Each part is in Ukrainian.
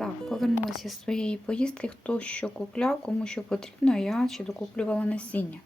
Так, повернулася з своєї поїздки. Хто що купляв, кому що потрібно, я ще докуплювала насіння.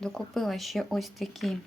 Докупила ще ось такий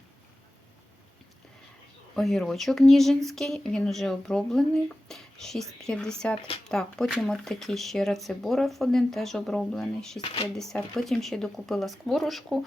огірочок ніжинський, він вже оброблений. 6,50. Так, потім от такий ще рацеборов один, теж оброблений, 6,50. Потім ще докупила скворушку.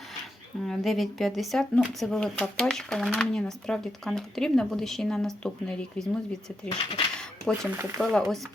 9,50. Ну, це велика пачка, вона мені насправді така не потрібна, буде ще й на наступний рік. Візьму звідси трішки. Потім купила ось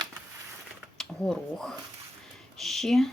горох. Ще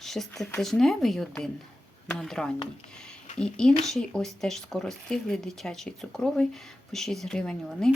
шеститижневий один надранній. І інший, ось теж скоростиглий, дитячий цукровий, по 6 гривень вони.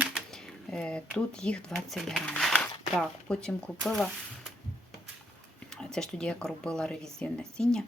Е, Тут їх 20 грамів. Так, потім купила, це ж тоді як робила ревізію насіння,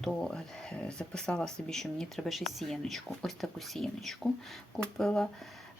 то е, записала собі, що мені треба ще сіяночку. Ось таку сіяночку купила.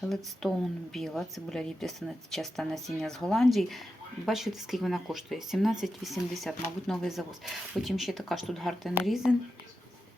Ледстоун біла, цибуля ріп'ясна часта насіння з Голландії. Бачите, скільки вона коштує? 17,80, мабуть, новий завоз. Потім ще така Штутгартен Різен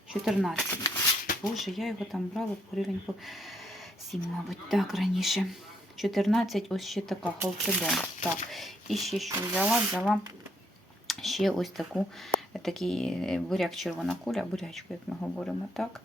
14. Боже, я його там брала по гривень по 7, мабуть, так раніше. 14, ось ще така халцедон. Так, і ще що взяла, взяла ще ось таку, такий е, буряк червона куля, бурячку, як ми говоримо, так.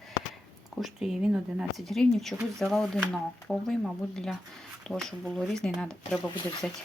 Коштує він 11 гривень. Чогось взяла одинаковий, мабуть, для того, щоб було різний, треба буде взяти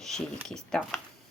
ще якийсь. Так.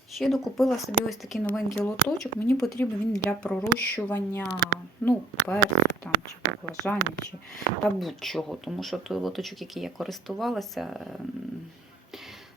Ще докупила собі ось такий новенький лоточок. Мені потрібен він для пророщування ну, перцю там, чи баклажанів, чи та будь-чого. Тому що той лоточок, який я користувалася, ем,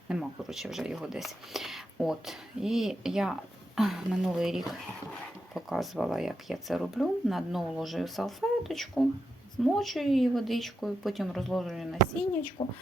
нема, коротше, вже його десь. От. І я минулий рік показувала, як я це роблю. На дно вложую салфеточку, змочую її водичкою, потім розложую насіннячку,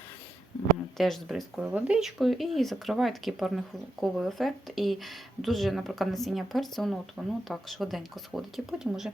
теж з бризкою водичкою і закриваю такий парниковий ефект. І дуже, наприклад, насіння перцю, ну, от воно так швиденько сходить, і потім вже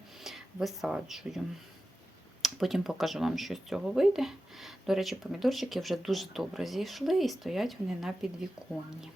висаджую. Потім покажу вам, що з цього вийде. До речі, помідорчики вже дуже добре зійшли і стоять вони на підвіконні.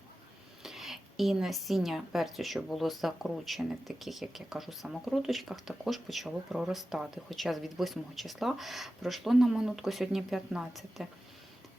І насіння перцю, що було закручене в таких, як я кажу, самокруточках, також почало проростати. Хоча від 8 числа пройшло на минутку, сьогодні 15.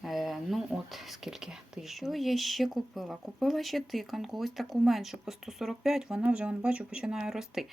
Е, ну, от скільки тижнів. Що я ще купила? Купила ще тиканку, ось таку меншу по 145, вона вже, он, бачу, починає рости.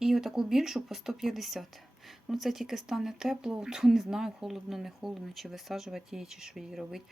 І отаку більшу по 150. Ну, це тільки стане тепло, то не знаю, холодно, не холодно, чи висаджувати її, чи що її робити.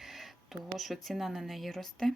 Того, що ціна на неї росте,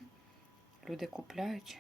люди купляють.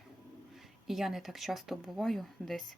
І я не так часто буваю десь,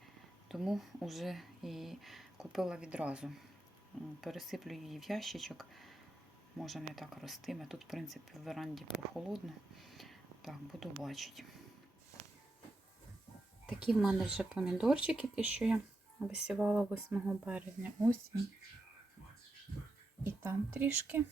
тому вже і купила відразу. Пересиплю її в ящичок. Може не так ростиме. Тут, в принципі, в веранді прохолодно. Так, буду бачити. Такі в мене вже помідорчики, ті, що я висівала 8 березня. Ось. І там трішки.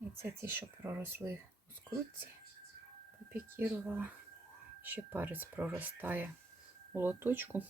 І це ті, що проросли у скрутці, попікірувала. Ще перець проростає у лоточку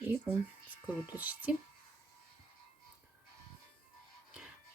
і у скруточці.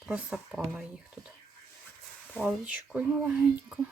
Просапала їх тут паличкою легенько.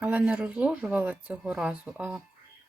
Але не розложувала цього разу, а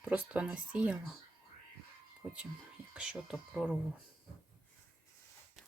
просто насіяла. Потім, якщо то прорву.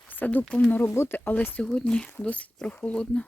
В саду повно роботи, але сьогодні досить прохолодно.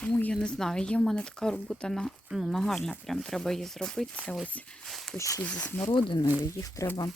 Тому я не знаю, є в мене така робота на, ну, нагальна, прям треба її зробити. Це ось кущі зі смородиною. Їх треба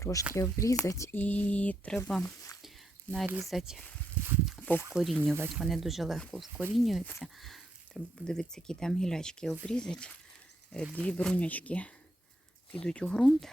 трошки обрізати і треба нарізати, повкорінювати. Вони дуже легко вкорінюються. Треба подивитися, які там гілячки обрізати. Е, Дві бруньочки підуть у ґрунт.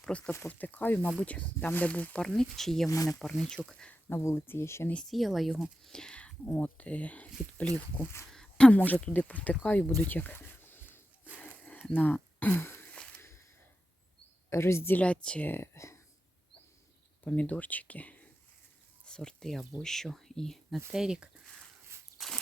Просто повтикаю, мабуть, там, де був парник, чи є в мене парничок на вулиці, я ще не сіяла його. От, е, під плівку. Може, туди повтикаю, будуть як на розділяти е, помідорчики, сорти або що. І на терік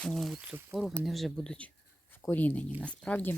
у цю пору вони вже будуть вкорінені. Насправді,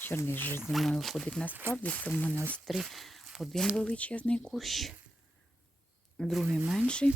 чорний ж зі мною ходить насправді, це в мене ось три. Один величезний кущ, другий менший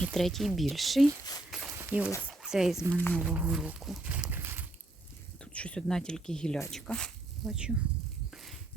і третій більший. І ось цей з минулого року. Тут щось одна тільки гілячка, бачу.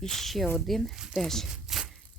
І ще один теж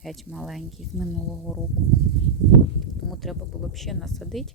геть маленький з минулого року. Тому треба було б ще насадити.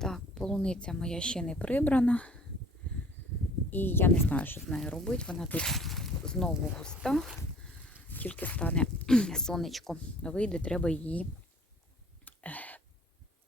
Так, полуниця моя ще не прибрана. І я не знаю, що з нею робити. Вона тут знову густа, тільки стане сонечко. Вийде, треба її е,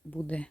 буде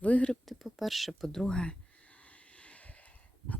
вигребти, по-перше, по-друге,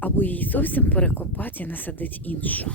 або її зовсім перекопати і насадити іншу.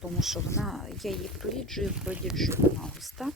Тому що вона, я її проріджую, проріджую, вона густа.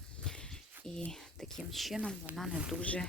І таким чином вона не дуже,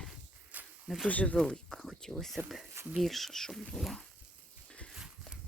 не дуже велика. Хотілося б більше, щоб була.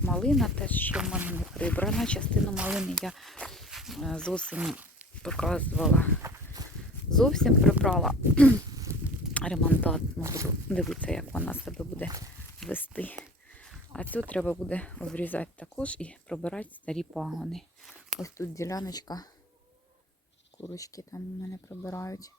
Малина теж ще в мене не прибрана. Частину малини я е, з осені показувала. Зовсім прибрала ремонтантну. Буду дивитися, як вона себе буде вести. А цю треба буде обрізати також і пробирати старі пагони. Ось тут діляночка. Курочки там у мене прибирають.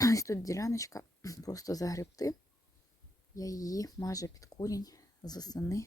Ось тут діляночка просто загребти. Я її майже під корінь з осени,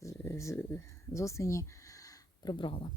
з, з, з осені прибрала.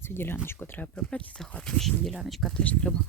Цю діляночку треба прибрати, за хатою ще діляночка теж треба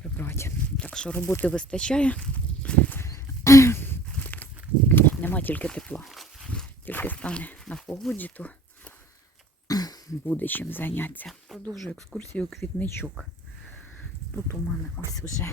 прибрати. Так що роботи вистачає. Нема тільки тепла. Тільки стане на погоді, то буде чим зайнятися. Продовжую екскурсію квітничок. Тут у мене ось вже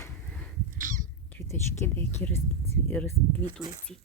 квіточки, деякі розквіт- розквітли ці.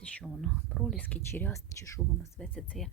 Це що воно? Проліски, чи ряст, чи що воно зветься? Це я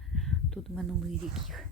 тут минулий рік їх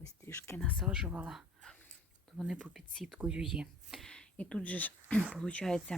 ось трішки насаджувала, то вони по підсіткою є. І тут же ж, виходить,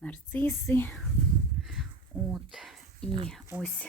нарциси. От, і ось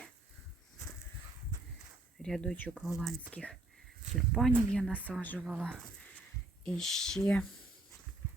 рядочок голландських тюльпанів я насаджувала. І ще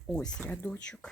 ось рядочок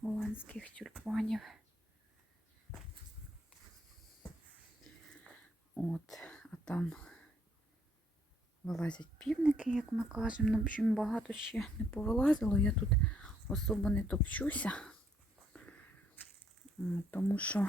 голландських тюльпанів. От, а там вилазять півники, як ми кажемо. Ну, в общем, багато ще не повилазило. Я тут особо не топчуся, тому що,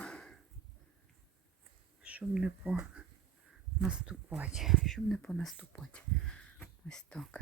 щоб не понаступати, щоб не понаступати. Ось так.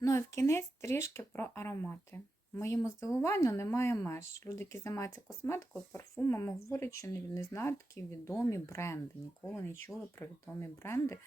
Ну і в кінець трішки про аромати. Моєму здивуванню немає меж. Люди, які займаються косметикою, парфумами, говорять, що не, знають такі відомі бренди. Ніколи не чули про відомі бренди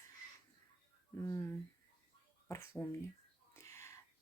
парфумні.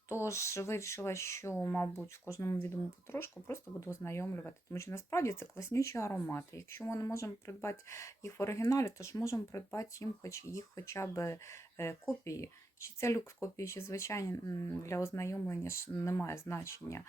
Тож вирішила, що, мабуть, в кожному відому потрошку просто буду ознайомлювати, тому що насправді це класнючі аромати. Якщо ми не можемо придбати їх в оригіналі, то ж можемо придбати їм хоч, їх хоча б е, копії. Чи це люкс копії, чи звичайні для ознайомлення ж немає значення.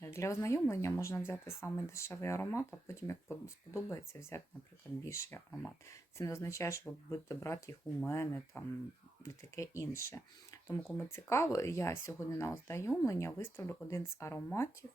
Для ознайомлення можна взяти самий дешевий аромат, а потім, як сподобається, взяти, наприклад, більший аромат. Це не означає, що ви будете брати їх у мене там і таке інше. Тому, кому цікаво, я сьогодні на ознайомлення виставлю один з ароматів,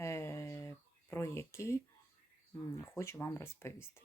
е, про який хочу вам розповісти.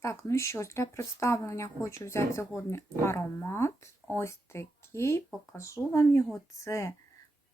Так, ну що для представлення хочу взяти сьогодні аромат. Ось такий, покажу вам його. Це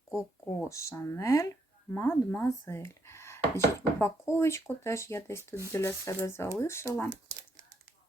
Коко Шанель Мадмазель. Значить, упаковочку теж я десь тут біля себе залишила.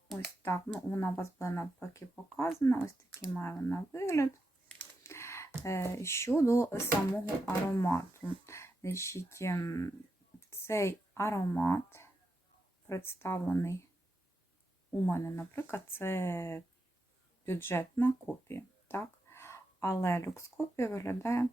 Ось так. Ну, вона у вас буде навпаки показана. Ось такий має вона вигляд. Е, Щодо самого аромату. Значить, ем, цей аромат представлений у мене, наприклад, це бюджетна копія. так? Але люкс-копія виглядає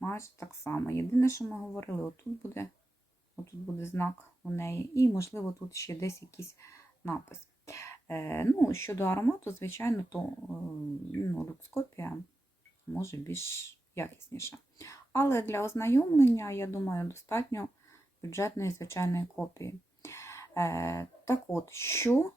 майже так само. Єдине, що ми говорили, отут буде, отут буде знак у неї, і, можливо, тут ще десь якийсь напис. Е, ну, щодо аромату, звичайно, то е, ну, люкс-копія може більш якісніша. Але для ознайомлення, я думаю, достатньо бюджетної звичайної копії. Е, так от, що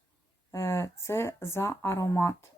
е, це за аромат?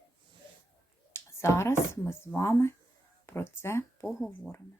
Зараз ми з вами про це поговоримо.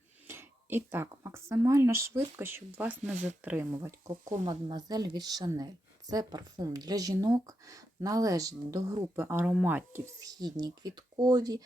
І так, максимально швидко, щоб вас не затримувати. Коко Мадмазель від Шанель. Це парфум для жінок, належить до групи ароматів східні квіткові.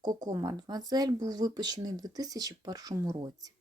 Коко Мадмазель був випущений у 2001 році.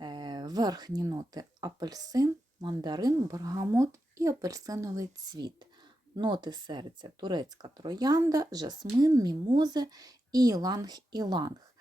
Е, Верхні ноти апельсин, мандарин, бергамот і апельсиновий цвіт. Ноти серця турецька троянда, жасмин, мімозе і іланг-іланг.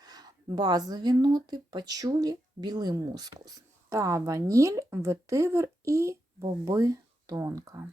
Базові ноти, пачулі, білий мускус. Та ваніль, ветивер і боби тонка.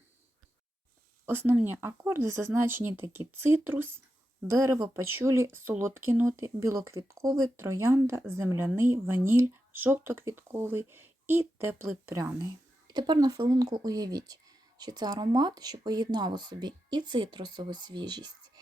Основні акорди зазначені такі цитрус, дерево, пачулі, солодкі ноти, білоквітковий, троянда, земляний, ваніль, жовтоквітковий і теплий пряний. І тепер на хвилинку уявіть, що це аромат, що поєднав у собі і цитрусову свіжість,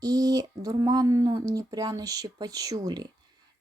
і дурманні прянощі пачулі.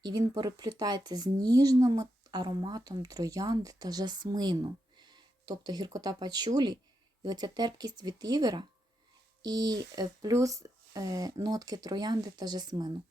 І він переплітається з ніжним ароматом троянди та жасмину. Тобто гіркота пачулі і оця терпкість вітивера, і е, плюс е, нотки троянди та жасмину.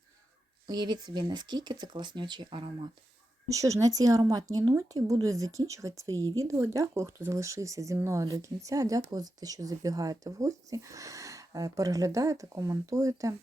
Уявіть собі, наскільки це класнючий аромат. Ну що ж, на цій ароматній ноті буду закінчувати свої відео. Дякую, хто залишився зі мною до кінця. Дякую за те, що забігаєте в гості, е, переглядаєте, коментуєте.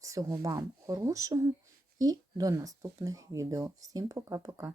Всього вам хорошого і до наступних відео. Всім пока-пока.